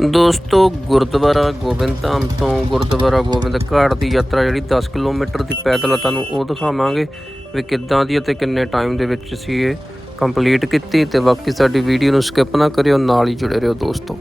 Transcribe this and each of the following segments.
ਦੋਸਤੋ ਗੁਰਦੁਆਰਾ ਗੋਬਿੰਦ ਧਾਮ ਤੋਂ ਗੁਰਦੁਆਰਾ ਗੋਬਿੰਦ ਘਾਟ ਦੀ ਯਾਤਰਾ ਜਿਹੜੀ 10 ਕਿਲੋਮੀਟਰ ਦੀ ਪੈਦਲ ਆ ਤੁਹਾਨੂੰ ਉਹ ਦਿਖਾਵਾਂਗੇ ਵੀ ਕਿੱਦਾਂ ਦੀ ਅਤੇ ਕਿੰਨੇ ਟਾਈਮ ਦੇ ਵਿੱਚ ਅਸੀਂ ਇਹ ਕੰਪਲੀਟ ਕੀਤੀ ਤੇ ਬਾਕੀ ਸਾਡੀ ਵੀਡੀਓ ਨੂੰ ਸਕਿਪ ਨਾ ਕਰਿਓ ਨਾਲ ਹੀ ਜੁੜੇ ਰਹੋ ਦੋਸਤੋ।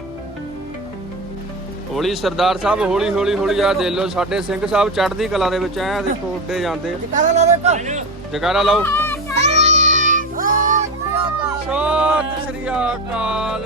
ਹੌਲੀ ਸਰਦਾਰ ਸਾਹਿਬ ਹੌਲੀ ਹੌਲੀ ਹੌਲੀ ਆ ਦੇ ਲੋ ਸਾਡੇ ਸਿੰਘ ਸਾਹਿਬ ਚੜ੍ਹਦੀ ਕਲਾ ਦੇ ਵਿੱਚ ਐ ਦੇਖੋ ਉੱਡੇ ਜਾਂਦੇ ਜਕਾਰਾ ਲਾਓ। ਸਤਿ ਸ੍ਰੀ ਅਕਾਲ।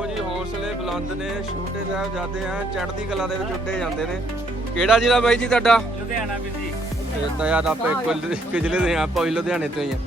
ਦੇਖੋ ਜੀ ਹੌਸਲੇ ਬੁਲੰਦ ਨੇ ਛੋਟੇ ਸਾਹਿਬ ਜਾਂਦੇ ਆ ਚੜ੍ਹਦੀ ਕਲਾ ਦੇ ਵਿੱਚ ਉੱਡੇ ਜਾਂਦੇ ਨੇ। ਕਿਹੜਾ ਜ਼ਿਲ੍ਹਾ ਬਾਈ ਜੀ ਤੁਹਾਡਾ? ਲੁਧਿਆਣਾ ਵੀ ਜੀ। ਇਹ ਤਾਂ ਯਾਰ ਆਪਾਂ ਇੱਕੋ ਇੱਕੋ ਜ਼ਿਲ੍ਹੇ ਦੇ ਆ ਆਪਾਂ ਵੀ ਲੁਧਿਆਣੇ ਤੋਂ ਹੀ ਆ।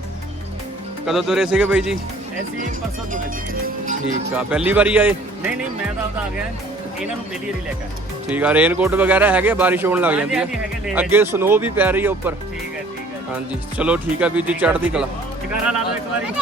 ਕਦੋਂ ਤੁਰੇ ਸੀਗੇ ਬਾਈ ਜੀ? ਐਸੀ ਪਰਸੋਂ ਤੋਂ ਸੀਗੇ ਠੀਕ ਆ ਪਹਿਲੀ ਵਾਰੀ ਆਏ? ਨਹੀਂ ਨਹੀਂ ਮੈਂ ਤਾਂ ਉਹਦਾ ਆ ਗਿਆ। ਇਹਨਾਂ ਨੂੰ ਪਹਿਲੀ ਵਾਰੀ ਲੈ ਕੇ। ਠੀਕ ਆ ਰੇਨਕੋਟ ਵਗੈਰਾ ਹੈਗੇ ਬਾਰਿਸ਼ ਹੋਣ ਲੱਗ ਜਾਂਦੀ ਹੈ ਅੱਗੇ ਸਨੋ ਵੀ ਪੈ ਰਹੀ ਹੈ ਉੱਪਰ। ਠੀਕ ਹੈ ਠੀਕ ਹੈ ਹਾਂਜੀ ਚਲੋ ਠੀਕ ਆ ਵੀਰ ਜੀ ਚੜ੍ਹਦੀ ਕਲਾ। ਟਿਕਾਣਾ ਲਾ ਦਿਓ ਇੱਕ ਵਾਰੀ।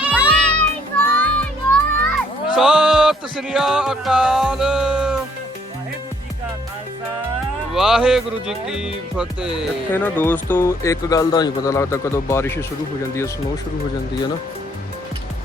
ਸਤਿ ਸ੍ਰੀ ਅਕਾਲ। ਵਾਹਿਗੁਰੂ ਜੀ ਕਾ ਖਾਲਸਾ ਵਾਹਿਗੁਰੂ ਜੀ ਕੀ ਫਤਿਹ। ਇੱਥੇ ਨਾ ਦੋਸਤੋ, ਇੱਕ ਗੱਲ ਦਾ ਨਹੀਂ ਪਤਾ ਲੱਗਦਾ ਕਦੋਂ ਬਾਰਿਸ਼ ਸ਼ੁਰੂ ਹੋ ਜਾਂਦੀ ਹੈ ਸਨੋ ਸ਼ੁਰੂ ਹੋ ਜਾਂਦੀ ਹੈ ਨਾ।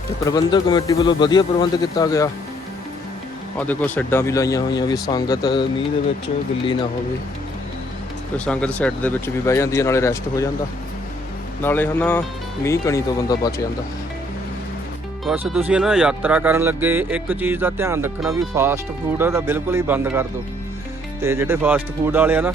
ਤੇ ਪ੍ਰਬੰਧਕ ਕਮੇਟੀ ਵੱਲੋਂ ਵਧੀਆ ਪ੍ਰਬੰਧ ਕੀਤਾ ਗਿਆ। ਆ ਦੇਖੋ, ਸੈੱਡਾਂ ਵੀ ਲਾਈਆਂ ਹੋਈਆਂ ਵੀ, ਸੰਗਤ ਮੀਂਹ ਦੇ ਵਿੱਚ ਗਿੱਲੀ ਨਾ ਹੋਵੇ। ਤੇ ਸੰਗਤ ਸੈੱਡ ਦੇ ਵਿੱਚ ਵੀ ਬਹਿ ਜਾਂਦੀ ਹੈ, ਨਾਲੇ ਰੈਸਟ ਹੋ ਜਾਂਦਾ। ਨਾਲੇ ਹਨਾ, ਮੀਂਹ ਕਣੀ ਤੋਂ ਬੰਦਾ ਬਚ ਜਾਂਦਾ। ਬਸ ਤੁਸੀਂ ਨਾ ਯਾਤਰਾ ਕਰਨ ਲੱਗੇ ਇੱਕ ਚੀਜ਼ ਦਾ ਧਿਆਨ ਰੱਖਣਾ ਵੀ ਫਾਸਟ ਫੂਡ ਦਾ ਬਿਲਕੁਲ ਹੀ ਬੰਦ ਕਰ ਦਿਓ। ਤੇ ਜਿਹੜੇ ਫਾਸਟ ਫੂਡ ਵਾਲੇ ਆ ਨਾ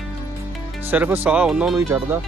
ਸਿਰਫ ਸਾਹ ਉਹਨਾਂ ਨੂੰ ਹੀ ਚੜਦਾ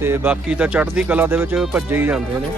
ਤੇ ਬਾਕੀ ਤਾਂ ਚੜ੍ਹਦੀ ਕਲਾ ਦੇ ਵਿੱਚ ਭੱਜੇ ਹੀ ਜਾਂਦੇ ਨੇ।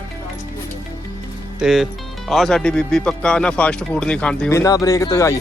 ਤੇ ਆ ਸਾਡੀ ਬੀਬੀ ਪੱਕਾ ਨਾ ਫਾਸਟ ਫੂਡ ਨਹੀਂ ਖਾਂਦੀ ਬਿਨਾ ਬ੍ਰੇਕ ਤੋਂ ਆਈ।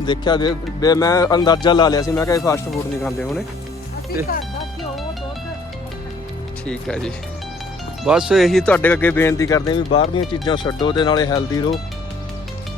ਦੇਖਿਆ ਵੀ- ਵੀ ਮੈਂ ਅੰਦਾਜ਼ਾ ਲਾ ਲਿਆ ਸੀ ਮੈਂ ਕਿਹਾ ਫਾਸਟ ਫੂਡ ਨਹੀਂ ਖਾਂਦੇ ਹੋਣੇ। ਠੀਕ ਹੈ ਜੀ। ਬਸ ਇਹੀ ਤੁਹਾਡੇ ਅੱਗੇ ਬੇਨਤੀ ਕਰਦੇ ਹਾਂ ਵੀ ਬਾਹਰਲੀਆਂ ਚੀਜ਼ਾਂ ਛੱਡੋ ਤੇ ਨਾਲੇ ਹੈਲਦੀ ਰਹੋ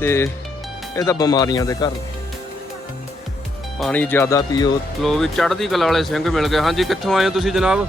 ਤੇ ਇਹ ਤਾਂ ਬਿਮਾਰੀਆਂ ਦੇ ਘਰ ਨੇ ਪਾਣੀ ਜ਼ਿਆਦਾ ਪੀਓ। ਲੋ ਵੀ ਚੜ੍ਹਦੀ ਕਲਾ ਵਾਲੇ ਸਿੰਘ ਮਿਲ ਗਏ। ਹਾਂਜੀ ਕਿੱਥੋਂ ਆਏ ਹੋ ਤੁਸੀਂ ਜਨਾਬ?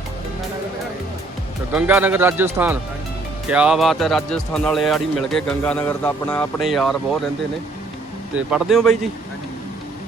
ਗੰਗਾ ਨਗਰ ਰਾਜਸਥਾਨ। ਕੀ ਬਾਤ ਹੈ ਰਾਜਸਥਾਨ ਵਾਲੇ ਆੜੀ ਮਿਲ ਗਏ। ਗੰਗਾ ਨਗਰ ਦਾ ਆਪਣਾ ਆਪਣੇ ਯਾਰ ਬਹੁਤ ਰਹਿੰਦੇ ਨੇ। ਤੇ ਪੜ੍ਹਦੇ ਹੋ ਬਾਈ ਜੀ?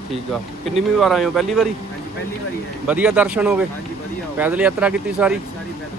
ਠੀਕ ਆ। ਕਿੰਨੀ ਵੀ ਵਾਰ ਆਏ ਹੋ? ਪਹਿਲੀ ਵਾਰੀ? ਹਾਂਜੀ ਪਹਿਲੀ ਵਾਰੀ ਹੈ। ਵਧੀਆ ਦਰਸ਼ਨ ਹੋ ਗਏ? ਹਾਂਜੀ ਵਧੀਆ ਪੈਦਲ ਯਾਤਰਾ ਕੀਤੀ ਸਾਰੀ? ਸਾਰੀ ਪੈਦਲ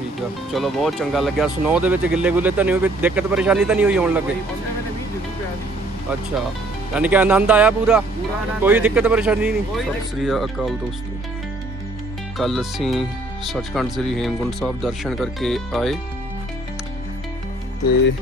ਠੀਕ ਆ। ਚਲੋ ਬਹੁਤ ਚੰਗਾ ਲੱਗਿਆ। ਸਨੋ ਦੇ ਵਿੱਚ ਗਿੱਲੇ ਗੁੱਲੇ ਤਾਂ ਨਹੀਂ ਹੋਏ ਦਿੱਕਤ ਪਰੇਸ਼ਾਨੀ ਤਾਂ ਨਹੀਂ ਹੋਈ ਆਉਣ ਲੱਗੇ? ਅੱਛਾ। ਯਾਨੀ ਕਿ ਆਨੰਦ ਆਇਆ ਪੂਰਾ? ਕੋਈ ਦਿੱਕਤ ਪਰੇਸ਼ਾਨੀ ਨਹੀਂ? ਸਤਿ ਸ੍ਰੀ ਅਕਾਲ ਦੋਸਤੋ। ਕੱਲ ਅਸੀਂ ਸੱਚਖੰਡ ਸ੍ਰੀ ਹੇਮਕੁੰਟ ਸਾਹਿਬ ਦਰਸ਼ਨ ਕਰਕੇ ਆਏ। ਤੇ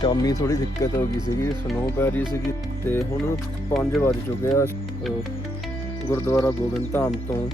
ਸ਼ਾਮੀ ਥੋੜੀ ਦਿੱਕਤ ਹੋ ਗਈ ਸੀਗੀ ਸਨੋ ਪੈ ਰਹੀ ਸੀਗੀ। ਤੇ ਹੁਣ 5 ਵਜ ਚੁੱਕੇ ਆ। ਅਹ ਗੁਰਦੁਆਰਾ ਗੋਬਿੰਦ ਧਾਮ ਤੋਂ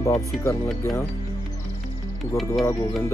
ਵਾਪਸੀ ਕਰਨ ਲੱਗਿਆ। ਗੁਰਦੁਆਰਾ ਗੋਬਿੰਦ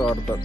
ਘਾਟ ਤੱਕ,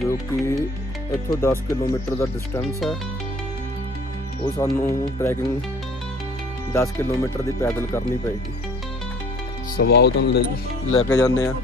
ਜੋ ਕਿ ਇੱਥੋਂ 10 ਕਿਲੋਮੀਟਰ ਦਾ ਡਿਸਟੈਂਸ ਹੈ। ਉਹ ਸਾਨੂੰ ਟਰੈਕਿੰਗ 10 ਕਿਲੋਮੀਟਰ ਦੀ ਪੈਦਲ ਕਰਨੀ ਪਏਗੀ। ਸਵਾਉ ਤੁਹਾਨੂੰ ਲੈ- ਕੇ ਜਾਂਦੇ ਆ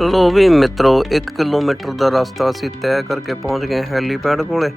ਲੋ ਵੀ ਮਿੱਤਰੋ 1 ਕਿਲੋਮੀਟਰ ਦਾ ਰਸਤਾ ਅਸੀਂ ਤੈਅ ਕਰਕੇ ਪਹੁੰਚ ਗਏ ਹੈਲੀਪੈਡ ਕੋਲੇ।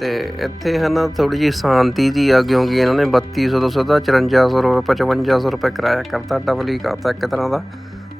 ਤੇ ਇੱਥੇ ਹੈ ਨਾ ਥੋੜੀ ਜੀ ਸ਼ਾਂਤੀ ਜੀ ਆ, ਕਿਉਂਕਿ ਇਹਨਾਂ ਨੇ 3200 ਤੋਂ ਸਿੱਧਾ 5400 ਰੁਪਏ 5500 ਰੁਪਏ ਕਿਰਾਇਆ ਕਰਤਾ ਡਬਲ ਹੀ ਕਰਤਾ ਇੱਕ ਤਰ੍ਹਾਂ ਦਾ।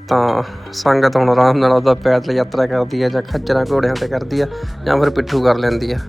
ਤਾਂ ਸੰਗਤ ਹੁਣ ਆਰਾਮ ਨਾਲ ਉਹਦਾ ਪੈਦਲ ਯਾਤਰਾ ਕਰਦੀ ਹੈ ਜਾਂ ਖੱਚਰਾਂ ਘੋੜਿਆਂ ਤੇ ਕਰਦੀ ਹੈ ਜਾਂ ਫਿਰ ਪਿੱਠੂ ਕਰ ਲੈਂਦੀ ਹੈ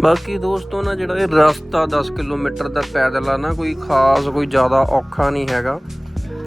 ਬਾਕੀ ਦੋਸਤੋ ਨਾ ਜਿਹੜਾ ਇਹ ਰਸਤਾ 10 ਕਿਲੋਮੀਟਰ ਦਾ ਪੈਦਲ ਆ ਨਾ, ਕੋਈ ਖਾਸ ਕੋਈ ਜ਼ਿਆਦਾ ਔਖਾ ਨਹੀਂ ਹੈਗਾ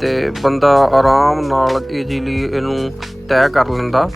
ਤੇ ਬੰਦਾ ਆਰਾਮ ਨਾਲ ਈਜ਼ੀਲੀ ਇਹਨੂੰ ਤੈਅ ਕਰ ਲੈਂਦਾ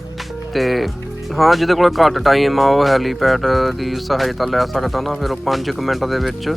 ਤੇ ਹਾਂ, ਜਿਹਦੇ ਕੋਲ ਘੱਟ ਟਾਈਮ ਆ, ਉਹ ਹੈਲੀਪੈਡ ਦੀ ਸਹਾਇਤਾ ਲੈ ਸਕਦਾ ਨਾ, ਫਿਰ ਉਹ 5 ਮਿੰਟ ਦੇ ਵਿੱਚ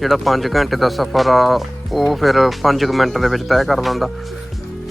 ਜਿਹੜਾ 5 ਘੰਟੇ ਦਾ ਸਫ਼ਰ ਆ, ਉਹ ਫਿਰ 5 ਮਿੰਟ ਦੇ ਵਿੱਚ ਤੈਅ ਕਰ ਲੈਂਦਾ।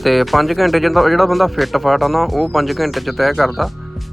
ਤੇ 5 ਘੰਟੇ ਜਿਹੜਾ ਜਿਹੜਾ ਬੰਦਾ ਫਿੱਟ ਫਾਟ ਆ ਨਾ, ਉਹ 5 ਘੰਟੇ ਚ ਤੈਅ ਕਰਦਾ।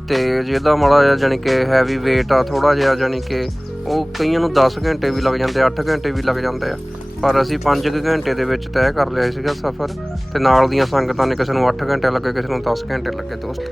ਤੇ ਜਿਹਦਾ ਮਾੜਾ ਜਿਹਾ ਜਾਨੀ ਕਿ ਹੈਵੀ weight ਆ ਥੋੜਾ ਜਿਹਾ ਜਾਨੀ ਕਿ ਉਹ ਕਈਆਂ ਨੂੰ 10 ਘੰਟੇ ਵੀ ਲੱਗ ਜਾਂਦੇ 8 ਘੰਟੇ ਵੀ ਲੱਗ ਜਾਂਦੇ ਆ। ਪਰ ਅਸੀਂ 5 ਘੰਟੇ ਦੇ ਵਿੱਚ ਤੈਅ ਕਰ ਲਿਆ ਸੀਗਾ ਸਫ਼ਰ, ਤੇ ਨਾਲ ਦੀਆਂ ਸੰਗਤਾਂ ਨੇ ਕਿਸੇ ਨੂੰ 8 ਘੰਟੇ ਲੱਗੇ, ਕਿਸੇ ਨੂੰ 10 ਘੰਟੇ ਲੱਗੇ ਦੋਸਤ।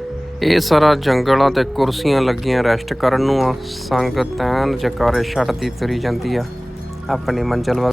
ਇਹ ਸਾਰਾ ਜੰਗਲਾਂ ਤੇ ਕੁਰਸੀਆਂ ਲੱਗੀਆਂ ਰੈਸਟ ਕਰਨ ਨੂੰ ਆ। ਸੰਗਤ ਐਨ ਜਕਾਰੇ ਛੱਡਦੀ ਤੁਰੀ ਜਾਂਦੀ ਆ। ਆਪਣੀ ਮੰਜ਼ਿਲ ਵੱਲ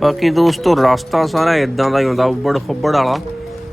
ਬਾਕੀ ਦੋਸਤੋ, ਰਸਤਾ ਸਾਰਾ ਇਦਾਂ ਦਾ ਹੀ ਹੁੰਦਾ, ਉੱਬੜ ਖੁੱਬੜ ਵਾਲਾ।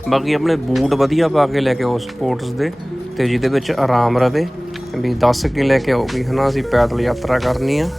ਬਾਕੀ ਆਪਣੇ ਬੂਟ ਵਧੀਆ ਪਾ ਕੇ ਲੈ ਕੇ ਆਓ ਸਪੋਰਟਸ ਦੇ, ਤੇ ਜਿਹਦੇ ਵਿੱਚ ਆਰਾਮ ਰਵੇ। ਵੀ 10 ਕੇ ਲੈ ਕੇ ਆਓ ਵੀ ਹਨਾ, ਅਸੀਂ ਪੈਦਲ ਯਾਤਰਾ ਕਰਨੀ ਆ।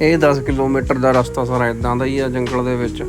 ਇਹ 10 ਕਿਲੋਮੀਟਰ ਦਾ ਰਸਤਾ ਸਾਰਾ ਇਦਾਂ ਦਾ ਹੀ ਆ ਜੰਗਲ ਦੇ ਵਿੱਚ।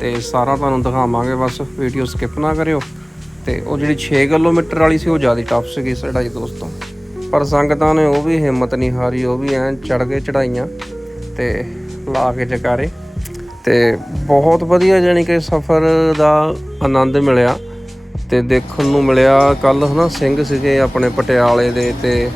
ਤੇ ਸਾਰਾ ਤੁਹਾਨੂੰ ਦਿਖਾਵਾਂਗੇ, ਬਸ ਵੀਡੀਓ ਸਕਿਪ ਨਾ ਕਰਿਓ। ਤੇ ਉਹ ਜਿਹੜੀ 6 ਕਿਲੋਮੀਟਰ ਵਾਲੀ ਸੀ, ਉਹ ਜ਼ਿਆਦਾ ਟਫ ਸੀਗੀ ਸਾਡਾ ਜੀ ਦੋਸਤੋ। ਪਰ ਸੰਗਤਾਂ ਨੇ ਉਹ ਵੀ ਹਿੰਮਤ ਨਹੀਂ ਹਾਰੀ, ਉਹ ਵੀ ਐਂ ਚੜ ਕੇ ਚੜਾਈਆਂ ਤੇ ਲਾ ਕੇ ਜਕਾਰੇ। ਤੇ ਬਹੁਤ ਵਧੀਆ ਜਾਨੀ ਕਿ ਸਫ਼ਰ ਦਾ ਆਨੰਦ ਮਿਲਿਆ ਤੇ ਦੇਖਣ ਨੂੰ ਮਿਲਿਆ ਕੱਲ ਹਨਾ ਸਿੰਘ ਸੀਗੇ ਆਪਣੇ ਪਟਿਆਲੇ ਦੇ ਤੇ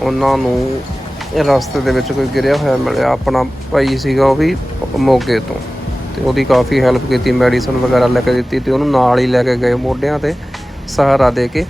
ਉਹਨਾਂ ਨੂੰ ਰਸਤੇ ਦੇ ਵਿੱਚ ਕੋਈ ਗਿਰਿਆ ਹੋਇਆ ਮਿਲਿਆ, ਆਪਣਾ ਭਾਈ ਸੀਗਾ ਉਹ ਵੀ ਮੋਗੇ ਤੋਂ ਤੇ ਉਹਦੀ ਕਾਫੀ ਹੈਲਪ ਕੀਤੀ ਮੈਡੀਸਨ ਵਗੈਰਾ ਲੈ ਕੇ ਦਿੱਤੀ ਤੇ ਉਹਨੂੰ ਨਾਲ ਹੀ ਲੈ ਕੇ ਗਏ ਮੋਢਿਆਂ ਤੇ ਸਹਾਰਾ ਦੇ ਕੇ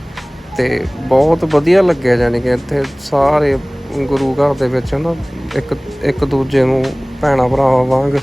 ਤੇ ਬਹੁਤ ਵਧੀਆ ਲੱਗਿਆ ਜਾਨੀ ਕਿ ਇੱਥੇ ਸਾਰੇ ਗੁਰੂ ਘਰ ਦੇ ਵਿੱਚ ਨਾ ਇੱਕ ਇੱਕ ਦੂਜੇ ਨੂੰ ਭੈਣਾ ਭਰਾਵਾਂ ਵਾਂਗ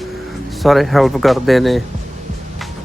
ਸਾਰੇ ਹੈਲਪ ਕਰਦੇ ਨੇ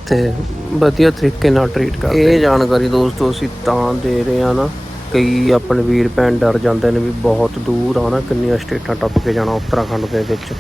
ਤੇ ਵਧੀਆ ਤਰੀਕੇ ਨਾਲ ਟਰੀਟ ਕਰਦੇ ਇਹ ਜਾਣਕਾਰੀ ਦੋਸਤੋ ਅਸੀਂ ਤਾਂ ਦੇ ਰਹੇ ਆ ਨਾ, ਕਈ ਆਪਣੇ ਵੀਰ ਭੈਣ ਡਰ ਜਾਂਦੇ ਨੇ ਵੀ ਬਹੁਤ ਦੂਰ ਆ ਨਾ, ਕਿੰਨੀਆਂ ਸਟੇਟਾਂ ਟੱਪ ਕੇ ਜਾਣਾ ਉੱਤਰਾਖੰਡ ਦੇ ਵਿੱਚ।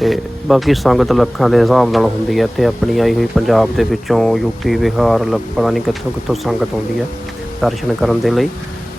ਤੇ ਬਾਕੀ ਸੰਗਤ ਲੱਖਾਂ ਦੇ ਹਿਸਾਬ ਨਾਲ ਹੁੰਦੀ ਹੈ ਤੇ ਆਪਣੀ ਆਈ ਹੋਈ ਪੰਜਾਬ ਦੇ ਵਿੱਚੋਂ ਯੂਪੀ ਬਿਹਾਰ, ਲ- ਪਤਾ ਨਹੀਂ ਕਿੱਥੋਂ ਕਿੱਥੋਂ ਸੰਗਤ ਆਉਂਦੀ ਹੈ ਦਰਸ਼ਨ ਕਰਨ ਦੇ ਲਈ।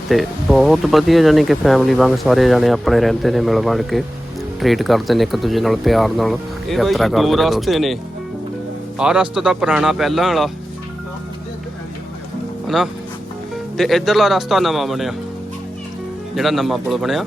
ਤੇ ਬਹੁਤ ਵਧੀਆ ਜਾਨੀ ਕਿ ਫੈਮਿਲੀ ਵਾਂਗ ਸਾਰੇ ਜਾਣੇ ਆਪਣੇ ਰਹਿੰਦੇ ਨੇ ਮਿਲ ਵੜ ਕੇ। ਟਰੀਟ ਕਰਦੇ ਨੇ ਇੱਕ ਦੂਜੇ ਨਾਲ ਪਿਆਰ ਨਾਲ ਇਹ ਬਾਈ ਯਾਤਰਾ ਜੀ ਦੋ ਕਰਦੇ ਨੇ ਦੋਸਤੋ। ਰਸਤੇ ਨੇ। ਆਹ ਰਸਤਾ ਤਾਂ ਪੁਰਾਣਾ ਪਹਿਲਾਂ ਵਾਲਾ। ਹਨਾ? ਤੇ ਇਧਰਲਾ ਰਸਤਾ ਨਵਾਂ ਬਣਿਆ ਜਿਹੜਾ ਨਵਾਂ ਪੁਲ ਬਣਿਆ।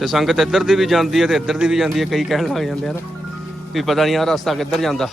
ਤੇ ਸੰਗਤ ਇੱਧਰ ਦੀ ਵੀ ਜਾਂਦੀ ਹੈ ਤੇ ਇੱਧਰ ਦੀ ਵੀ ਜਾਂਦੀ ਹੈ ਕਈ ਕਹਿਣ ਲੱਗ ਜਾਂਦੇ ਆ ਨਾ ਵੀ ਪਤਾ ਨਹੀਂ ਆਹ ਰਸਤਾ ਕਿੱਧਰ ਜਾਂਦਾ।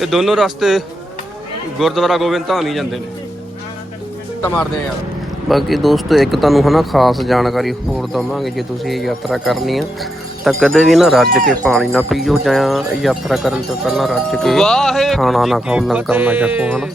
ਇਹ ਦੋਨੋਂ ਰਸਤੇ ਗੁਰਦੁਆਰਾ ਗੋਬਿੰਦ ਧਾਮ ਹੀ ਜਾਂਦੇ ਨੇ। ਤਾਂ ਮਾਰਦੇ ਆ ਯਾਰ। ਬਾਕੀ ਦੋਸਤੋ ਇੱਕ ਤੁਹਾਨੂੰ ਹਨਾ ਖਾਸ ਜਾਣਕਾਰੀ ਹੋਰ ਦਵਾਂਗੇ ਜੇ ਤੁਸੀਂ ਯਾਤਰਾ ਕਰਨੀ ਆ। ਤਾਂ ਕਦੇ ਵੀ ਨਾ ਰੱਜ ਕੇ ਪਾਣੀ ਨਾ ਪੀਓ ਜਾਂ ਯਾਤਰਾ ਕਰਨ ਤੋਂ ਪਹਿਲਾਂ ਰੱਜ ਕੇ ਖਾਣਾ ਨਾ ਖਾਓ ਲੰਗਰ ਨਾ ਛਕੋ ਹਨਾ।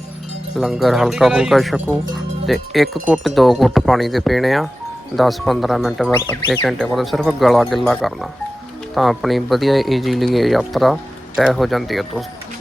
ਲੰਗਰ ਹਲਕਾ ਫੁਲਕਾ ਛਕੋ ਤੇ ਇੱਕ ਘੁੱਟ ਦੋ ਘੁੱਟ ਪਾਣੀ ਦੇ ਪੀਣੇ ਆ। 10-15 ਮਿੰਟ ਬਾਅਦ ਅੱਧੇ ਘੰਟੇ ਬਾਅਦ ਸਿਰਫ ਗਲਾ ਗਿੱਲਾ ਕਰਨਾ। ਤਾਂ ਆਪਣੀ ਵਧੀਆ ਈਜ਼ੀਲੀ ਯਾਤਰਾ ਤੈਅ ਹੋ ਜਾਂਦੀ ਹੈ ਦੋਸਤੋ।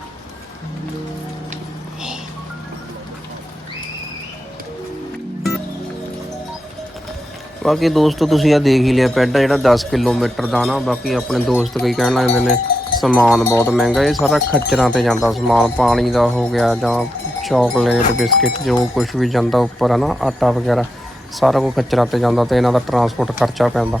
ਬਾਕੀ ਦੋਸਤੋ, ਤੁਸੀਂ ਆ ਦੇਖ ਹੀ ਲਿਆ ਪੈਡਾ ਜਿਹੜਾ 10 ਕਿਲੋਮੀਟਰ ਦਾ ਨਾ, ਬਾਕੀ ਆਪਣੇ ਦੋਸਤ ਕਈ ਕਹਿਣ ਲੱਗ ਜਾਂਦੇ ਨੇ, ਸਮਾਨ ਬਹੁਤ ਮਹਿੰਗਾ, ਇਹ ਸਾਰਾ ਖੱਚਰਾਂ ਤੇ ਜਾਂਦਾ ਸਮਾਨ, ਪਾਣੀ ਦਾ ਹੋ ਗਿਆ ਜਾਂ ਚਾਕਲੇਟ ਬਿਸਕਿਟ ਜੋ ਕੁਝ ਵੀ ਜਾਂਦਾ ਉੱਪਰ ਹੈ ਨਾ ਆਟਾ ਵਗੈਰਾ, ਸਾਰਾ ਕੁਝ ਖੱਚਰਾਂ ਤੇ ਜਾਂਦਾ ਤੇ ਇਹਨਾਂ ਦਾ ਟਰਾਂਸਪੋਰਟ ਖਰਚਾ ਪੈਂਦਾ।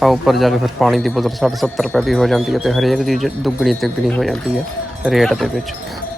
ਤਾਂ ਉੱਪਰ ਜਾ ਕੇ ਫਿਰ ਪਾਣੀ ਦੀ ਬੋਤਲ 60 70 ਰੁਪਏ ਦੀ ਹੋ ਜਾਂਦੀ ਹੈ ਤੇ ਹਰੇਕ ਚੀਜ਼ ਦੁੱਗਣੀ ਤਿੱਗਣੀ ਹੋ ਜਾਂਦੀ ਹੈ ਰੇਟ ਦੇ ਵਿੱਚ।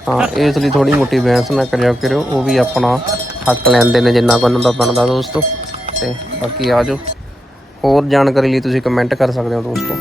ਤਾਂ ਇਸ ਲਈ ਥੋੜੀ ਮੋਟੀ ਬਹਿਸ ਨਾ ਕਰਿਆ ਕਰੋ ਉਹ ਵੀ ਆਪਣਾ ਹੱਕ ਲੈਂਦੇ ਨੇ ਜਿੰਨਾ ਕੁ ਉਹਨਾਂ ਦਾ ਬਣਦਾ ਦੋਸਤੋ। ਤੇ ਬਾਕੀ ਆ ਜਾਓ ਹੋਰ ਜਾਣਕਾਰੀ ਲਈ ਤੁਸੀਂ ਕਮੈਂਟ ਕਰ ਸਕਦੇ ਹੋ ਦੋਸਤੋ।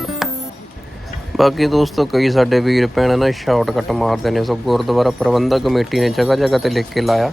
ਬਾਕੀ ਦੋਸਤੋ ਕਈ ਸਾਡੇ ਵੀਰ ਭੈਣ ਨਾ ਸ਼ਾਰਟਕਟ ਮਾਰਦੇ ਨੇ। ਸੋ ਗੁਰਦੁਆਰਾ ਪ੍ਰਬੰਧਕ ਕਮੇਟੀ ਨੇ ਜਗ੍ਹਾ ਜਗ੍ਹਾ ਤੇ ਲਿਖ ਕੇ ਲਾਇਆ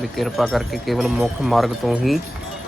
ਵੀ ਕਿਰਪਾ ਕਰਕੇ ਕੇਵਲ ਮੁੱਖ ਮਾਰਗ ਤੋਂ ਹੀ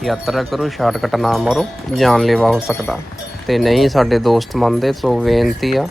ਯਾਤਰਾ ਕਰੋ ਸ਼ਾਰਟਕਟ ਨਾ ਮਾਰੋ ਜਾਨਲੇਵਾ ਹੋ ਸਕਦਾ। ਤੇ ਨਹੀਂ ਸਾਡੇ ਦੋਸਤ ਮੰਨਦੇ ਸੋ ਬੇਨਤੀ ਆ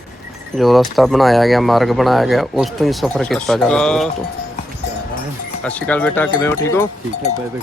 ਜੋ ਰਸਤਾ ਬਣਾਇਆ ਗਿਆ ਮਾਰਗ ਬਣਾਇਆ ਗਿਆ ਉਸ ਤੋਂ ਹੀ ਸਫ਼ਰ ਕੀਤਾ ਜਾਵੇ ਦੋਸਤੋ। ਸਤਿ ਸ਼੍ਰੀ ਅਕਾਲ ਬੇਟਾ ਕਿਵੇਂ ਹੋ ਠੀਕ ਹੋ? ਠੀਕ ਹੈ ਬਾਈ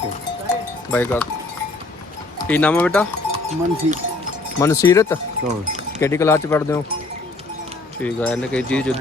ਬਾਈ ਗੱਲ ਕੀ ਨਾਮ ਹੈ ਬੇਟਾ? ਮਨਸੀ ਮਨਸੀਰਤ? ਕਿਹੜੀ ਕਲਾਸ ਚ ਪੜ੍ਹਦੇ ਹੋ? ਠੀਕ ਹੈ ਇਹਨੇ ਕਹੀ ਜੀ ਜੋ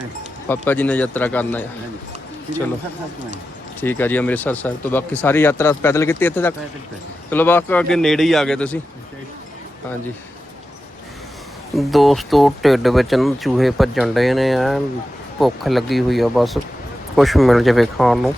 ਪਾਪਾ ਜੀ ਨੇ ਯਾਤਰਾ ਕਰਨਾ ਹੈ ਚਲੋ। ਠੀਕ ਹੈ ਜੀ ਅੰਮ੍ਰਿਤਸਰ ਸਾਹਿਬ ਤੋਂ। ਬਾਕੀ ਸਾਰੀ ਯਾਤਰਾ ਪੈਦਲ ਕੀਤੀ ਇੱਥੇ ਤੱਕ? ਚਲੋ ਬਾਕੀ ਅੱਗੇ ਨੇੜੇ ਹੀ ਆ ਗਏ ਤੁਸੀਂ। ਹਾਂਜੀ ਦੋਸਤੋ ਢਿੱਡ ਵਿੱਚ ਨਾ ਚੂਹੇ ਭੱਜਣ ਡਏ ਨੇ ਐ ਭੁੱਖ ਲੱਗੀ ਹੋਈ ਆ ਬਸ। ਕੁਛ ਮਿਲ ਜਾਵੇ ਖਾਣ ਨੂੰ।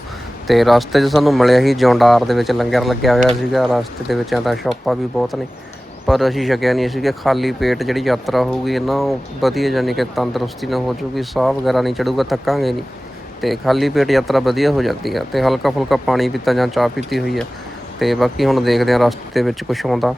ਤੇ ਰਸਤੇ 'ਚ ਸਾਨੂੰ ਮਿਲਿਆ ਸੀ ਜੌਂਡਾਰ ਦੇ ਵਿੱਚ ਲੰਗਰ ਲੱਗਿਆ ਹੋਇਆ ਸੀਗਾ। ਰਸਤੇ ਦੇ ਵਿੱਚ ਤਾਂ ਸ਼ਾਪਾਂ ਵੀ ਬਹੁਤ ਨੇ ਪਰ ਅਸੀਂ ਛਕਿਆ ਨਹੀਂ ਸੀਗਾ। ਖਾਲੀ ਪੇਟ ਜਿਹੜੀ ਯਾਤਰਾ ਹੋਊਗੀ ਨਾ ਵਧੀਆ ਜਾਨੀ ਕਿ ਤੰਦਰੁਸਤੀ ਨਾਲ ਹੋ ਜਾਊਗੀ ਸਾਹ ਵਗੈਰਾ ਨਹੀਂ ਚੜੂਗਾ ਥੱਕਾਂਗੇ ਨਹੀਂ। ਤੇ ਖਾਲੀ ਪੇਟ ਯਾਤਰਾ ਵਧੀਆ ਹੋ ਜਾਂਦੀ ਆ ਤੇ ਹਲਕਾ ਫੁਲਕਾ ਪਾਣੀ ਪੀਤਾ ਜਾਂ ਚਾਹ ਪੀਤੀ ਹੋਈ ਆ। ਤੇ ਬਾਕੀ ਹੁਣ ਦੇਖਦੇ ਆ ਰਸਤੇ ਦੇ ਵਿੱਚ ਕੁਝ ਆਉਂਦਾ।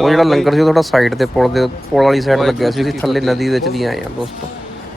ਉਹ ਜਿਹੜਾ ਲੰਗਰ ਸੀ ਉਹ ਥੋੜਾ ਸਾਈਡ ਤੇ ਪੁਲ ਦੇ ਪੁਲ ਵਾਲੀ ਸਾਈਡ ਲੱਗਿਆ ਸੀ ਅਸੀਂ ਥੱਲੇ ਨਦੀ ਵਿੱਚ ਦੀ ਆਏ ਆ ਦੋਸਤੋ।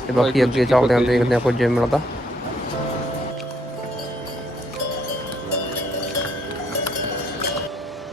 ਤੇ ਬਾਕੀ ਅੱਗੇ ਚੱਲਦੇ ਆ ਦੇਖਦੇ ਆ ਕੁਝ ਜੇ ਮਿਲਦਾ।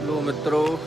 ਲੋ ਮਿੱਤਰੋ,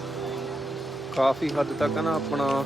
ਕਾਫੀ ਹੱਦ ਤੱਕ ਨਾ ਆਪਣਾ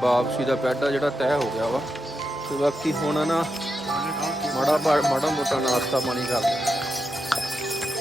ਵਾਪਸੀ ਦਾ ਪੈਡਾ ਜਿਹੜਾ ਤੈਅ ਹੋ ਗਿਆ ਵਾ। ਤੇ ਬਾਕੀ ਹੁਣ ਨਾ ਮਾੜਾ ਬਾ- ਮਾੜਾ ਮੋਟਾ ਨਾਸ਼ਤਾ ਪਾਣੀ ਕਰਦੇ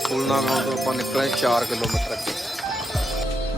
ਫੁੱਲਨਾ ਗਾਉਂ ਤੋਂ ਆਪਾਂ ਨਿਕਲੇ 4 ਕਿਲੋਮੀਟਰ ਅੱਗੇ।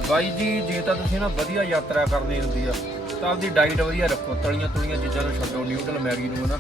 ਬਾਈ ਜੀ, ਜੇ ਤਾਂ ਤੁਸੀਂ ਨਾ ਵਧੀਆ ਯਾਤਰਾ ਕਰਨੀ ਹੁੰਦੀ ਆ, ਤਾਂ ਆਪਦੀ ਡਾਈਟ ਵਧੀਆ ਰੱਖੋ। ਤਲੀਆਂ ਤੁਲੀਆਂ ਚੀਜ਼ਾਂ ਨੂੰ ਛੱਡੋ ਨਿਊਡਲ ਮੈਗੀ ਨੂੰ ਨਾ।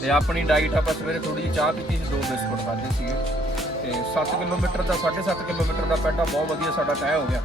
ਤੇ ਆਪਣੀ ਡਾਈਟ ਆਪਾਂ ਸਵੇਰੇ ਥੋੜੀ ਜਿਹੀ ਚਾਹ ਪੀਤੀ ਸੀ, ਦੋ ਬਿਸਕੁਟ ਖਾਦੇ ਸੀਗੇ। ਤੇ 7 ਕਿਲੋਮੀਟਰ ਦਾ 7.5 ਕਿਲੋਮੀਟਰ ਦਾ ਪੈਡਾ ਬਹੁਤ ਵਧੀਆ ਸਾਡਾ ਤੈਅ ਹੋ ਗਿਆ।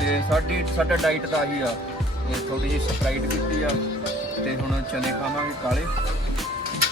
ਤੇ ਸਾਡੀ, ਸਾਡਾ ਡਾਈਟ ਤਾਂ ਆਹੀ ਆ। ਇਹ ਥੋੜੀ ਜਿਹੀ ਸਪਰਾਈਟ ਕੀਤੀ ਆ। ਤੇ ਹੁਣ ਚਨੇ ਖਾਵਾਂਗੇ ਕਾਲੇ।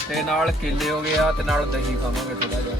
ਤੇ ਨਾਲ ਕੇਲੇ ਹੋ ਗਏ ਆ ਤੇ ਨਾਲ ਦਹੀਂ ਖਾਵਾਂਗੇ ਥੋੜਾ ਜਿਹਾ।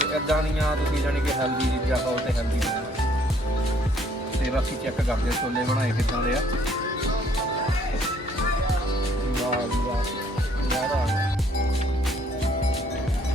ਤੇ ਇਦਾਂ ਦੀਆਂ ਤੁਸੀਂ ਜਾਨੀ ਕਿ ਹੈਲਦੀ ਚੀਜ਼ਾਂ ਖਾਓ ਤੇ ਹੈਲਦੀ ਤੇ ਬਾਕੀ ਚੈੱਕ ਕਰਦੇ ਆ ਛੋਲੇ ਬਣਾਏ ਕਿੱਦਾਂ ਦੇ ਆ। ਵਾਹ ਵਾਹ।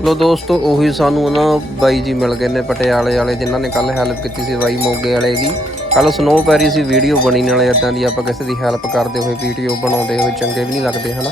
ਲੋ ਦੋਸਤੋ, ਉਹੀ ਸਾਨੂੰ ਨਾ ਬਾਈ ਜੀ ਮਿਲ ਗਏ ਨੇ ਪਟਿਆਲੇ ਵਾਲੇ, ਜਿਨ੍ਹਾਂ ਨੇ ਕੱਲ ਹੈਲਪ ਕੀਤੀ ਸੀ ਬਾਈ ਮੋਗੇ ਵਾਲੇ ਦੀ। ਕੱਲ ਸਨੋ ਪੈ ਰਹੀ ਸੀ ਵੀਡੀਓ ਬਣੀ ਨਾਲੇ ਇਦਾਂ ਦੀ ਆਪਾਂ ਕਿਸੇ ਦੀ ਹੈਲਪ ਕਰਦੇ ਹੋਏ ਵੀਡੀਓ ਬਣਾਉਂਦੇ ਹੋਏ ਚੰਗੇ ਵੀ ਨਹੀਂ ਲੱਗਦੇ, ਹਨਾ?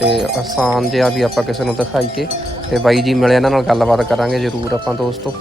ਤੇ ਆਸਾਨ ਜਿਹਾ ਵੀ ਆਪਾਂ ਕਿਸੇ ਨੂੰ ਦਿਖਾਈਏ। ਤੇ ਬਾਈ ਜੀ ਮਿਲੇ ਇਹਨਾਂ ਨਾਲ ਗੱਲਬਾਤ ਕਰਾਂਗੇ ਜ਼ਰੂਰ ਆਪਾਂ ਦੋਸਤੋ।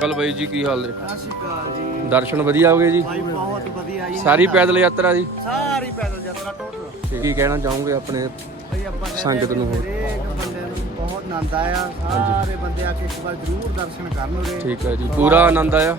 ਕੱਲ ਬਾਈ ਜੀ ਕੀ ਹਾਲ ਨੇ? ਅਕਾਲ ਜੀ। ਦਰਸ਼ਨ ਵਧੀਆ ਹੋ ਗਏ ਜੀ? ਭਾਈ ਬਹੁਤ ਵਧੀਆ ਜੀ। ਸਾਰੀ ਪੈਦਲ ਯਾਤਰਾ ਜੀ? ਸਾਰੀ ਪੈਦਲ ਯਾਤਰਾ ਟੋਟਲ ਕੀ ਕਹਿਣਾ ਚਾਹੋਗੇ ਆਪਣੇ ਭਾਈ ਆਪਾਂ ਕਹਿੰਦੇ ਸੰਗਤ ਨੂੰ ਹੋਰ। ਹਰੇਕ ਬੰਦੇ ਨੂੰ ਬਹੁਤ ਆਨੰਦ ਆਇਆ। ਸਾਰੇ ਬੰਦੇ ਆ ਕੇ ਇੱਕ ਵਾਰ ਜ਼ਰੂਰ ਦਰਸ਼ਨ ਕਰਨ ਉਰੇ। ਠੀਕ ਹੈ ਜੀ ਪੂਰਾ ਆਨੰਦ ਆਇਆ?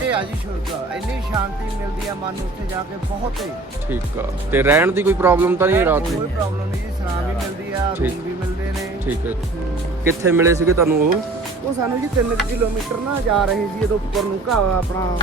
ਕੇ ਆ ਜੀ ਛੁਰਕ ਇੰਨੀ ਸ਼ਾਂਤੀ ਮਿਲਦੀ ਆ ਮਨ ਨੂੰ ਉੱਥੇ ਜਾ ਕੇ ਬਹੁਤ ਹੀ। ਠੀਕ ਆ। ਤੇ ਰਹਿਣ ਦੀ ਕੋਈ ਪ੍ਰੋਬਲਮ ਤਾਂ ਨਹੀਂ ਰਾਤ ਕੋਈ ਨੂੰ ਪ੍ਰੋਬਲਮ ਨਹੀਂ ਜੀ ਸਰਾਂ ਵੀ ਮਿਲਦੀ ਆ ਠੀਕ। ਰੂਮ ਵੀ ਮਿਲਦੇ ਨੇ। ਠੀਕ ਹੈ। ਕਿੱਥੇ ਮਿਲੇ ਸੀਗੇ ਤੁਹਾਨੂੰ ਉਹ? ਉਹ ਸਾਨੂੰ ਜੀ 3 ਕਿਲੋਮੀਟਰ ਨਾ ਜਾ ਰਹੇ ਸੀ ਇਹਦੇ ਉੱਪਰ ਨੂੰ ਘਾ ਆਪਣਾ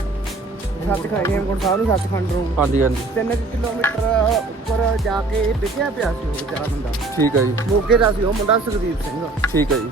ਸੱਚਖੰਡ ਹੇਮਕੁੰਟ ਸਾਹਿਬ ਨੂੰ ਸੱਚਖੰਡ ਨੂੰ। ਹਾਂਜੀ ਹਾਂਜੀ। 3 ਕਿਲੋਮੀਟਰ ਉੱਪਰ ਜਾ ਕੇ ਵਿਕਿਆ ਪਿਆ ਸੀ ਉਹ ਵਿਚਾਰਾ ਬੰਦਾ ਠੀਕ ਹੈ ਜੀ। ਮੋਗੇ ਦਾ ਸੀ ਉਹ ਮੁੰਡਾ ਸੁਖਦੀਪ ਸਿੰਘ। ਠੀਕ ਹੈ ਜੀ।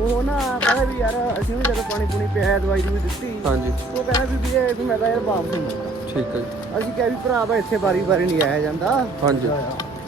ਉਹ ਨਾ ਕਹਿੰਦਾ ਵੀ ਯਾਰ ਅਸੀਂ ਵੀ ਜਦੋਂ ਪਾਣੀ ਪੂਣੀ ਪਿਆ ਦਵਾਈ ਦੂਈ ਦਿੱਤੀ। ਹਾਂਜੀ। ਉਹ ਕਹਿੰਦਾ ਵੀ ਵੀ ਮੈਂ ਤਾਂ ਯਾਰ ਵਾਪਸ ਨਹੀਂ ਠੀਕ ਹੈ ਜੀ। ਅਸੀਂ ਕਿਹਾ ਵੀ ਭਰਾ ਵਾ ਇੱਥੇ ਵਾਰੀ ਵਾਰੀ ਨਹੀਂ ਆਇਆ ਜਾਂਦਾ। ਹਾਂਜੀ।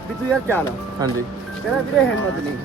ਵੀ ਤੂੰ ਯਾਰ ਚੱਲ। ਹਾਂਜੀ। ਕਹਿੰਦਾ ਵੀਰੇ ਹਿੰਮਤ ਨਹੀਂ।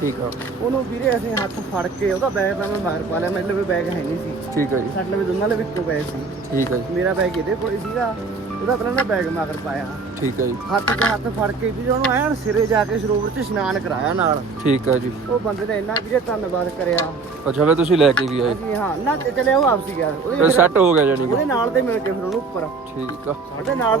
ਠੀਕ ਆ। ਉਹਨੂੰ ਵੀਰੇ ਅਸੀਂ ਹੱਥ ਫੜ ਕੇ ਉਹਦਾ ਬੈਗ ਤਾਂ ਮੈਂ ਬਾਹਰ ਪਾ ਲਿਆ ਮੇਰੇ ਲਵੇ ਬੈਗ ਹੈ ਨਹੀਂ ਸੀ। ਠੀਕ ਹੈ ਜੀ। ਸਾਡੇ ਲਵੇ ਦੋਨਾਂ ਲਵੇ ਇੱਕੋ ਬੈਗ ਸੀ। ਠੀਕ ਹੈ ਜੀ। ਮੇਰਾ ਬੈਗ ਇਹਦੇ ਕੋਲੇ ਸੀਗਾ। ਉਹਦਾ ਪਹਿਲਾਂ ਨਾ ਬੈਗ ਮਗਰ ਪਾਇਆ। ਠੀਕ ਹੈ ਜੀ। ਹੱਥ 'ਚ ਹੱਥ ਫੜ ਕੇ ਵੀ ਉਹਨੂੰ ਐਨ ਸਿਰੇ ਜਾ ਕੇ ਸਰੋਵਰ 'ਚ ਇਸ਼ਨਾਨ ਕਰਾਇਆ ਨਾਲ। ਠੀਕ ਹੈ ਜੀ। ਉਹ ਬੰਦੇ ਨੇ ਇੰਨਾ ਵੀਰੇ ਧੰਨਵਾਦ ਕਰਿਆ। ਅੱਛਾ ਵੇ ਤੁਸੀਂ ਲੈ ਕੇ ਵੀ ਆਏ। ਅਸੀਂ ਹਾਂ ਨਾ ਤੇ ਚਲੇ ਉਹ ਵਾਪਸੀ ਗਿਆ ਫਿਰ ਫਿਰ- ਸੈੱਟ ਹੋ ਗਿਆ ਜਾਨੀ ਕਿ। ਉਹਦੇ ਨਾਲ ਦੇ ਮਿਲ ਕੇ ਫਿਰ ਉਹਨੂੰ ਉੱਪਰ। ਠੀਕ ਆ। ਉਹਦੇ ਨਾਲ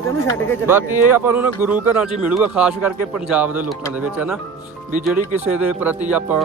ਤੇ ਉਹਨੂੰ ਛੱਡ ਕੇ ਚਲੇ ਬਾਕੀ ਇਹ ਆਪਾਂ ਨੂੰ ਨਾ ਗੁਰੂ ਘਰਾਂ 'ਚ ਹੀ ਮਿਲੂਗਾ ਖਾਸ ਕਰਕੇ ਪੰਜਾਬ ਦੇ ਲੋਕਾਂ ਦੇ ਵਿੱਚ ਹੈ ਨਾ? ਵੀ ਜਿਹੜੀ ਕਿਸੇ ਦੇ ਪ੍ਰਤੀ ਆਪਾਂ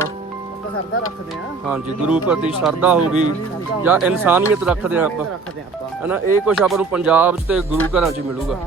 ਸਰਦਾ ਰੱਖਦੇ ਆ ਹਾਂਜੀ ਗੁਰੂ ਪ੍ਰਤੀ ਸ਼ਰਧਾ ਹੋ ਗਈ ਜਾਂ ਇਨਸਾਨੀਅਤ ਰੱਖਦੇ ਆ ਆਪਾਂ। ਰੱਖਦੇ ਆ ਆਪਾਂ। ਹੈ ਨਾ ਇਹ ਕੁਝ ਆਪਾਂ ਨੂੰ ਪੰਜਾਬ ਤੇ ਗੁਰੂ ਘਰਾਂ 'ਚ ਮਿਲੂਗਾ।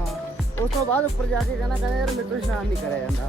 ਉਸ ਤੋਂ ਬਾਅਦ ਉੱਪਰ ਜਾ ਕੇ ਕਹਿੰਦਾ ਕਹਿੰਦਾ ਯਾਰ ਮੇਰੇ ਤੋਂ ਇਸ਼ਨਾਨ ਨਹੀਂ ਕਰਿਆ ਜਾਂਦਾ।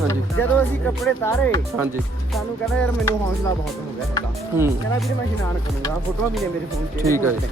ਹਾਂਜੀ। ਜਦੋਂ ਅਸੀਂ ਕੱਪੜੇ ਤਾਰੇ ਹਾਂਜੀ। ਸਾਨੂੰ ਕਹਿੰਦਾ ਯਾਰ ਮੈਨੂੰ ਹੌਸਲਾ ਬਹੁਤ ਹੋ ਗਿਆ ਤੁਹਾਡਾ। ਕਹਿੰਦਾ ਵੀਰੇ ਮੈਂ ਇਸ਼ਨਾਨ ਕਰੂੰਗਾ। ਫੋਟੋਆਂ ਵੀ ਨੇ ਮੇਰੇ ਫੋਨ 'ਚ। ਠੀਕ ਹੈ ਜੀ।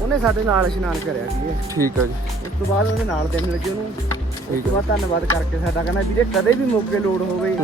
ਉਹਨੇ ਸਾਡੇ ਨਾਲ ਇਸ਼ਨਾਨ ਕਰਿਆ ਵੀਰੇ ਠੀਕ ਹੈ ਜੀ। ਉਸ ਤੋਂ ਬਾਅਦ ਉਹਦੇ ਨਾਲ ਦੇ ਮਿਲ ਗਏ ਉਹਨੂੰ। ਉਸ ਤੋਂ ਬਾਅਦ ਧੰਨਵਾਦ ਕਰਕੇ ਸਾਡਾ ਕਹਿੰਦਾ ਵੀਰੇ ਕਦੇ ਵੀ ਮੌਕੇ ਲੋੜ ਹੋਵੇ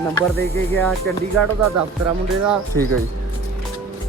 ਨੰਬਰ ਦੇ ਕੇ ਗਿਆ ਚੰਡੀਗੜ੍ਹ ਉਹਦਾ ਦਫ਼ਤਰ ਆ ਮੁੰਡੇ ਦਾ। ਠੀਕ ਹੈ ਜੀ।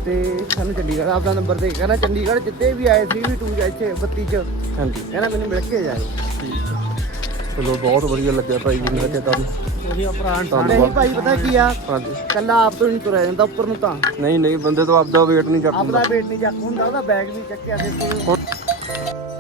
ਤੇ ਸਾਨੂੰ ਚੰਡੀਗੜ੍ਹ ਆਪਦਾ ਨੰਬਰ ਦੇ ਕੇ ਕਹਿੰਦਾ ਚੰਡੀਗੜ੍ਹ ਜਿੱਤੇ ਵੀ ਆਏ ਸੀ ਵੀ ਜਾ ਇੱਥੇ 32 ਚ। ਹਾਂਜੀ। ਕਹਿੰਦਾ ਮੈਨੂੰ ਮਿਲ ਕੇ ਜਾਏ। ਚਲੋ ਬਹੁਤ ਵਧੀਆ ਲੱਗਿਆ ਭਾਈ ਜੀ ਮਿਲ ਕੇ ਤੁਹਾਨੂੰ ਵਧੀਆ ਭਰਾ ਨਹੀਂ ਭਾਈ ਪਤਾ ਕੀ ਆ? ਹਾਂਜੀ। ਕੱਲਾ ਆਪ ਤੋਂ ਨਹੀਂ ਤੁਰਿਆ ਜਾਂਦਾ ਉੱਪਰ ਨੂੰ ਤਾਂ। ਨਹੀਂ ਨਹੀਂ ਬੰਦੇ ਤੋਂ ਆਪਦਾ ਵੇਟ ਨਹੀਂ ਚੱਕ ਆਪਦਾ ਹੁੰਦਾ ਵੇਟ ਨਹੀਂ ਚੱਕ ਹੁੰਦਾ ਉਹਦਾ ਬੈਗ ਵੀ ਚੱਕਿਆ ਦੇਖੋ। ਹੁਣ-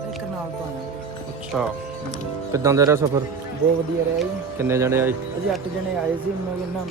ਇੱਕ ਨਾਲ ਤਾਂ ਅੱਛਾ। ਕਿੱਦਾਂ ਦਾ ਰਿਹਾ ਸਫ਼ਰ? ਬਹੁਤ ਵਧੀਆ ਰਿਹਾ ਜੀ। ਕਿੰਨੇ ਜਣੇ ਆਏ? ਅਸੀਂ 8 ਜਣੇ ਆਏ ਸੀ ਮੈਂ ਕਹਿੰਦਾ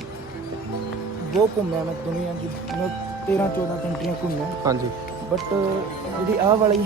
ਬਹੁਤ ਘੁੰਮਿਆ ਮੈਂ ਦੁਨੀਆ ਦੀ। ਮੈਂ 13 14 ਕੰਟਰੀਆਂ ਘੁੰਮਿਆ। ਹਾਂਜੀ। ਬਟ ਜਿਹੜੀ ਆਹ ਵਾਲੀ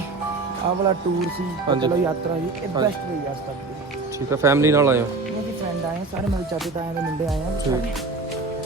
ਆਹ ਵਾਲਾ ਟੂਰ ਸੀ ਹਾਂਜੀ। ਚਲੋ ਯਾਤਰਾ ਸੀ ਇਹ ਬੈਸਟ ਰਹੀ ਅੱਜ ਤੱਕ ਦੀ। ਠੀਕ ਹੈ ਫੈਮਿਲੀ ਨਾਲ ਆਏ ਹੋ? ਮੇਰੇ ਫਰੈਂਡ ਆਏ ਆ, ਸਾਰੇ ਮੇਰੇ ਚਾਚੇ ਤਾਇਆਂ ਦੇ ਮੁੰਡੇ ਆਏ ਆ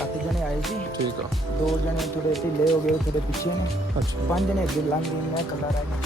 ਅੱਠ ਜਣੇ ਆਏ ਸੀ। ਠੀਕ ਆ। ਦੋ ਜਣੇ ਥੋੜੇ ਢਿੱਲੇ ਹੋ ਗਏ ਥੋੜੇ ਪਿੱਛੇ ਨੇ। ਅੱਛਾ। ਪੰਜ ਜਣੇ ਅੱਗੇ ਲੰਘ ਗਏ ਮੈਂ ਇਕੱਲਾ ਰਹਿ ਗਿਆ।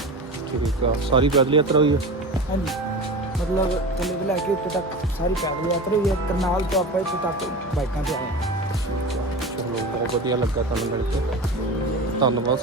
ਠੀਕ ਆ। ਸਾਰੀ ਪੈਦਲ ਯਾਤਰਾ ਹੋਈ ਹੈ ਹਾਂਜੀ। ਮਤਲਬ ਥੱਲੇ ਤੋਂ ਲੈ ਕੇ ਉੱਤੇ ਤੱਕ ਸਾਰੀ ਪੈਦਲ ਯਾਤਰਾ ਹੋਈ ਹੈ। ਕਰਨਾਲ ਤੋਂ ਆਪਾਂ ਇੱਥੇ ਤੱਕ ਬਾਈਕਾਂ ਤੇ ਆਏ ਚਲੋ, ਬਹੁਤ ਵਧੀਆ ਲੱਗਾ ਤੁਹਾਨੂੰ ਮਿਲ ਕੇ। ਧੰਨਵਾਦ।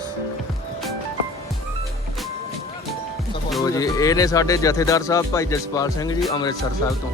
ਲੋ ਜੀ, ਇਹ ਨੇ ਸਾਡੇ ਜਥੇਦਾਰ ਸਾਹਿਬ, ਭਾਈ ਜਸਪਾਲ ਸਿੰਘ ਜੀ, ਅੰਮ੍ਰਿਤਸਰ ਸਾਹਿਬ ਤੋਂ।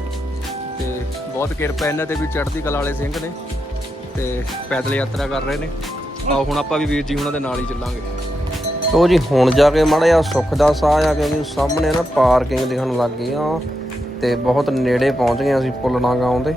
ਤੇ ਬਹੁਤ ਕਿਰਪਾ ਇਹਨਾਂ ਤੇ ਵੀ ਚੜ੍ਹਦੀ ਕਲਾ ਵਾਲੇ ਸਿੰਘ ਨੇ। ਤੇ ਪੈਦਲ ਯਾਤਰਾ ਕਰ ਰਹੇ ਨੇ। ਆਓ, ਹੁਣ ਆਪਾਂ ਵੀ ਵੀਰ ਜੀ ਉਹਨਾਂ ਦੇ ਨਾਲ ਹੀ ਚੱਲਾਂਗੇ। ਲੋ ਜੀ, ਹੁਣ ਜਾ ਕੇ ਮਾੜਾ ਜਿਹਾ ਸੁੱਖ ਦਾ ਸਾਹ ਆ ਕਿਉਂਕਿ ਸਾਹਮਣੇ ਨਾ ਪਾਰਕਿੰਗ ਦਿਖਣ ਲੱਗ ਗਈ ਆ ਤੇ ਬਹੁਤ ਨੇੜੇ ਪਹੁੰਚ ਗਏ ਅਸੀਂ ਪੁੱਲਣਾ ਗਾਉਂ ਦੇ।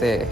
ਤੇ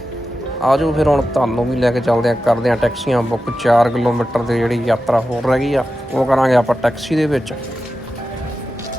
ਆਜੋ ਫਿਰ ਹੁਣ ਤੁਹਾਨੂੰ ਵੀ ਲੈ ਕੇ ਚੱਲਦੇ ਆ, ਕਰਦੇ ਆ ਟੈਕਸੀਆਂ ਬੁੱਕ। 4 ਕਿਲੋਮੀਟਰ ਦੀ ਜਿਹੜੀ ਯਾਤਰਾ ਹੋਰ ਰਹਿ ਗਈ ਆ, ਉਹ ਕਰਾਂਗੇ ਆਪਾਂ ਟੈਕਸੀ ਦੇ ਵਿੱਚ।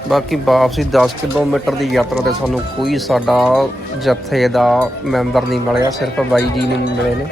ਬਾਕੀ ਵਾਪਸੀ 10 ਕਿਲੋਮੀਟਰ ਦੀ ਯਾਤਰਾ ਤੇ ਸਾਨੂੰ ਕੋਈ ਸਾਡਾ ਜੱਥੇ ਦਾ ਮੈਂਬਰ ਨਹੀਂ ਮਿਲਿਆ, ਸਿਰਫ ਬਾਈ ਜੀ ਨੇ ਮਿਲੇ ਨੇ।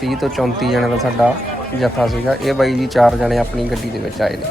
30 ਤੋਂ 34 ਜਣੇ ਦਾ ਸਾਡਾ ਜਥਾ ਸੀਗਾ ਇਹ ਬਾਈ ਜੀ ਚਾਰ ਜਣੇ ਆਪਣੀ ਗੱਡੀ ਦੇ ਵਿੱਚ ਆਏ ਨੇ।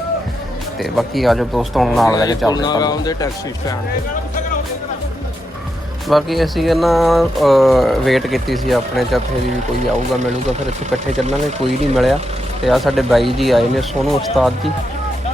ਤੇ ਬਾਕੀ ਆਜੋ ਦੋਸਤੋ ਹੁਣ ਨਾਲ ਲੈ ਕੇ ਚੱਲਦੇ ਪੁਲਨਾ ਤੁਹਾਨੂੰ ਗਾਉਂ ਦੇ ਟੈਕਸੀ ਸਟੈਂਡ ਤੇ। ਬਾਕੀ ਅਸੀਂ ਨਾ ਵੇਟ ਕੀਤੀ ਸੀ ਆਪਣੇ ਜਥੇ ਦੀ ਵੀ ਕੋਈ ਆਊਗਾ ਮਿਲੂਗਾ ਫਿਰ ਇੱਥੇ ਇਕੱਠੇ ਚੱਲਾਂਗੇ ਕੋਈ ਨਹੀਂ ਮਿਲਿਆ। ਤੇ ਆ ਸਾਡੇ ਬਾਈ ਜੀ ਆਏ ਨੇ ਸੋਨੂ ਉਸਤਾਦ ਜੀ।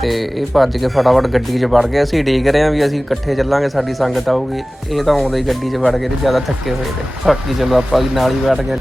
ਤੇ ਇਹ ਭੱਜ ਕੇ ਫਟਾਫਟ ਗੱਡੀ 'ਚ ਵੜ ਗਏ। ਅਸੀਂ ਡੀਕ ਰਹੇ ਹਾਂ ਵੀ ਅਸੀਂ ਇਕੱਠੇ ਚੱਲਾਂਗੇ ਸਾਡੀ ਸੰਗਤ ਆਊਗੀ। ਇਹ ਤਾਂ ਆਉਂਦੇ ਹੀ ਗੱਡੀ 'ਚ ਵੜ ਗਏ ਤੇ ਜ਼ਿਆਦਾ ਥੱਕੇ ਹੋਏ ਨੇ। ਬਾਕੀ ਚਲੋ ਆਪਾਂ ਵੀ ਨਾਲ ਹੀ ਬੈਠ ਗਏ।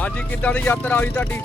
ਹਾਂਜੀ ਕਿੱਦਾਂ ਦੀ ਯਾਤਰਾ ਹੋਈ ਤੁਹਾਡੀ?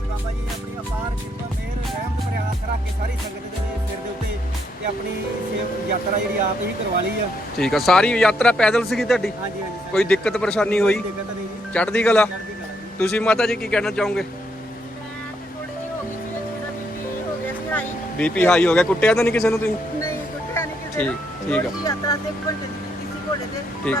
ਬਾਬਾ ਜੀ ਆਪਣੀ ਅਪਾਰ ਕਿਰਪਾ ਮਿਹਰ ਰਹਿਮਤ ਭਰਿਆ ਹੱਥ ਰੱਖ ਕੇ ਸਾਰੀ ਸੰਗਤ ਦੇ ਸਿਰ ਦੇ ਉੱਤੇ ਤੇ ਆਪਣੀ ਸੇਵ ਯਾਤਰਾ ਜਿਹੜੀ ਆਪ ਹੀ ਕਰਵਾ ਲਈ ਆ। ਠੀਕ ਆ ਸਾਰੀ ਯਾਤਰਾ ਪੈਦਲ ਸੀਗੀ ਤੁਹਾਡੀ? ਹਾਂਜੀ ਹਾਂਜੀ ਕੋਈ ਦਿੱਕਤ ਪਰੇਸ਼ਾਨੀ ਹੋਈ? ਦਿੱਕਤ ਨਹੀਂ ਜੀ। ਚੜ੍ਹਦੀ ਕਲਾ? ਚੜ੍ਹਦੀ ਕਲਾ ਜੀ। ਤੁਸੀਂ ਮਾਤਾ ਜੀ ਕੀ ਕਹਿਣਾ ਚਾਹੋਗੇ? ਥੋੜੀ ਜਿਹੀ ਹੋ ਗਈ ਸੀ ਮੇਰਾ ਬੀਪੀ ਹੋ ਗਿਆ ਸੀ ਹਾਈ ਬੀਪੀ ਹਾਈ ਹੋ ਗਿਆ। ਕੁੱਟਿਆ ਤਾਂ ਨਹੀਂ ਕਿਸੇ ਨੂੰ ਤੁਸੀਂ? ਨਹੀਂ ਕੁੱਟਿਆ ਨਹੀਂ ਕਿਸੇ ਨੂੰ। ਠੀਕ ਠੀਕ ਆ। ਥੋੜ੍ਹੀ ਯਾਤਰਾ ਤੇ ਇੱਕ ਘੰਟੇ ਦੀ ਕੀਤੀ ਸੀ ਘੋੜੇ ਤੇ। ਠੀਕ ਆ।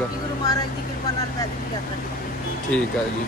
ਬਾਕੀ ਗੁਰੂ ਮਹਾਰਾਜ ਦੀ ਕਿਰਪਾ ਨਾਲ ਪੈਦਲ ਹੀ ਯਾਤਰਾ ਕੀਤੀ। ਠੀਕ ਆ ਜੀ।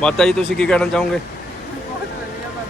ਮਾਤਾ ਜੀ, ਤੁਸੀਂ ਕੀ ਕਹਿਣਾ ਚਾਹੋਗੇ?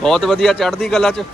ਬਹੁਤ ਵਧੀਆ, ਚੜ੍ਹਦੀ ਕਲਾ ਚ।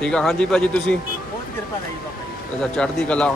ਠੀਕ ਆ, ਹਾਂਜੀ ਭਾਜੀ, ਤੁਸੀਂ? ਬਹੁਤ ਕਿਰਪਾ ਰਹੀ ਬਾਬਾ ਜੀ ਅੱਛਾ, ਚੜ੍ਹਦੀ ਕਲਾ।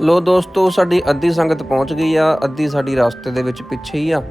ਲੋ ਦੋਸਤੋ, ਸਾਡੀ ਅੱਧੀ ਸੰਗਤ ਪਹੁੰਚ ਗਈ ਆ, ਅੱਧੀ ਸਾਡੀ ਰਸਤੇ ਦੇ ਵਿੱਚ ਪਿੱਛੇ ਹੀ ਆ।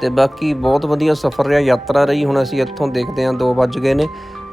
ਤੇ ਬਾਕੀ ਬਹੁਤ ਵਧੀਆ ਸਫ਼ਰ ਰਿਹਾ, ਯਾਤਰਾ ਰਹੀ। ਹੁਣ ਅਸੀਂ ਇੱਥੋਂ ਦੇਖਦੇ ਹਾਂ 2 ਵੱਜ ਗਏ ਨੇ।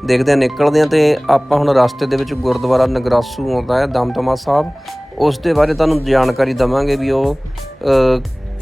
ਦੇਖਦੇ ਹਾਂ, ਨਿਕਲਦੇ ਹਾਂ ਤੇ ਆਪਾਂ ਹੁਣ ਰਸਤੇ ਦੇ ਵਿੱਚ ਗੁਰਦੁਆਰਾ ਨਗਰਾਸੂ ਆਉਂਦਾ ਹੈ, ਦਮਦਮਾ ਸਾਹਿਬ। ਉਸ ਦੇ ਬਾਰੇ ਤੁਹਾਨੂੰ ਜਾਣਕਾਰੀ ਦਵਾਂਗੇ ਵੀ ਉਹ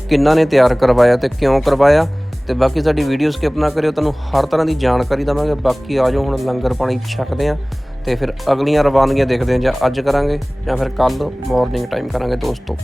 ਕਿੰਨਾ ਨੇ ਤਿਆਰ ਕਰਵਾਇਆ ਤੇ ਕਿਉਂ ਕਰਵਾਇਆ। ਤੇ ਬਾਕੀ ਸਾਡੀ ਵੀਡੀਓ ਸਕਿਪ ਨਾ ਕਰਿਓ, ਤੁਹਾਨੂੰ ਹਰ ਤਰ੍ਹਾਂ ਦੀ ਜਾਣਕਾਰੀ ਦਵਾਂਗੇ। ਬਾਕੀ ਆਜੋ ਹੁਣ ਲੰਗਰ ਪਾਣੀ ਛਕਦੇ ਆ ਤੇ ਫਿਰ ਅਗਲੀਆਂ ਰਵਾਨਗੀਆਂ ਦੇਖਦੇ ਹਾਂ ਜਾਂ ਅੱਜ ਕਰਾਂਗੇ ਜਾਂ ਫਿਰ ਕੱਲ ਮਾਰਨਿੰਗ ਟਾਈਮ ਕਰਾਂਗੇ ਦੋਸਤੋ।